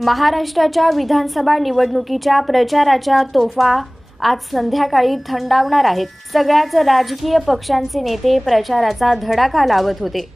महाराष्ट्राच्या विधानसभा निवडणुकीच्या प्रचाराच्या तोफा आज संध्याकाळी थंडावणार आहेत. सगळ्याच राजकीय पक्षांचे नेते प्रचाराचा धडाका लावत होते.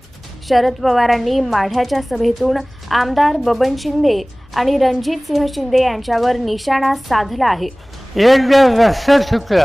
शरद पवारांनी माढ्याच्या सभेतून आमदार बबन शिंदे आणि रणजित सिंह शिंदे यांच्यावर निशाणा साधला आहे. एकदा रस्ता सुटला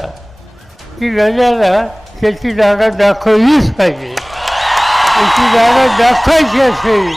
की राजाला त्याची जागा दाखवलीच पाहिजे. त्याची जागा दाखवायची असेल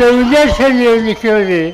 तर उद्याच्या निवडणुकीमध्ये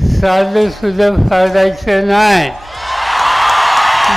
साधं सुद्धा फाडायचं नाही.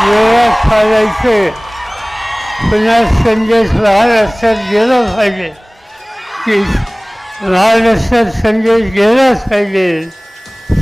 वेळात फाडायचं. पुन्हा संदेश महाराष्ट्रात गेला पाहिजे. की महाराष्ट्रात संदेश गेलाच पाहिजे.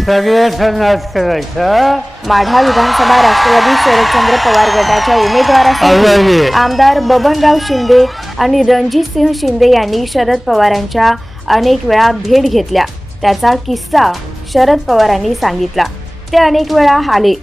सगळ्याचा नाच करायचा. माढा विधानसभा राष्ट्रवादी शरदचंद्र पवार गटाच्या उमेदवारासाठी. आमदार बबनराव शिंदे आणि रणजित सिंह शिंदे यांनी शरद पवारांच्या अनेक वेळा भेट घेतल्या. त्याचा किस्सा शरद पवारांनी सांगितला. ते अनेक वेळा आले.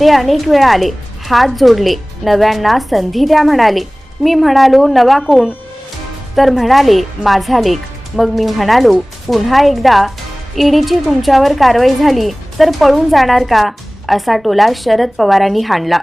ते अनेक वेळा आले. हात जोडले. नव्यांना संधी द्या म्हणाले. मी म्हणालो नवा कोण? तर म्हणाले माझा लेख. मग मी म्हणालो पुन्हा एकदा ईडीची तुमच्यावर कारवाई झाली तर पळून जाणार का? असा टोला शरद पवारांनी हाणला.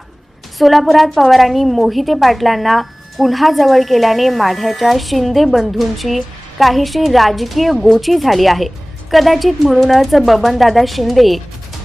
सोलापुरात पवारांनी मोहिते पाटलांना पुन्हा जवळ केल्याने माढ्याच्या शिंदे बंधूंची काहीशी राजकीय गोची झाली आहे. कदाचित म्हणूनच बबनदादा शिंदे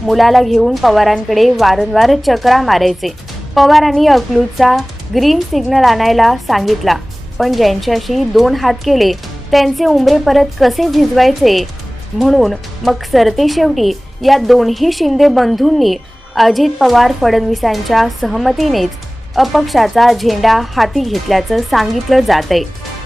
मुलाला घेऊन पवारांकडे वारंवार चक्रा मारायचे. पवारांनी अकलूजचा ग्रीन सिग्नल आणायला सांगितला पण ज्यांच्याशी दोन हात केले त्यांचे उमरे परत कसे झिजवायचे म्हणून मग सरते शेवटी या दोन्ही शिंदे बंधूंनी अजित पवार फडणवीसांच्या सहमतीनेच अपक्षाचा झेंडा हाती घेतल्याचं सांगितलं जात आहे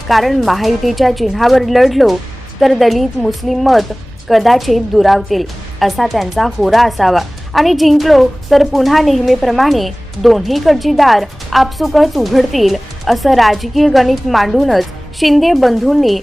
कारण महायुतीच्या चिन्हावर लढलो तर दलित मुस्लिम मत कदाचित दुरावतील असा त्यांचा होरा असावा. आणि जिंकलो तर पुन्हा नेहमीप्रमाणे दोन्हीकडची दार आपसुकच उघडतील असं राजकीय गणित मांडूनच शिंदे बंधूंनी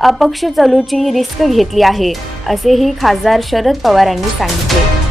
अपक्ष चलूची रिस्क घेतली आहे असेही खासदार शरद पवारांनी सांगितले.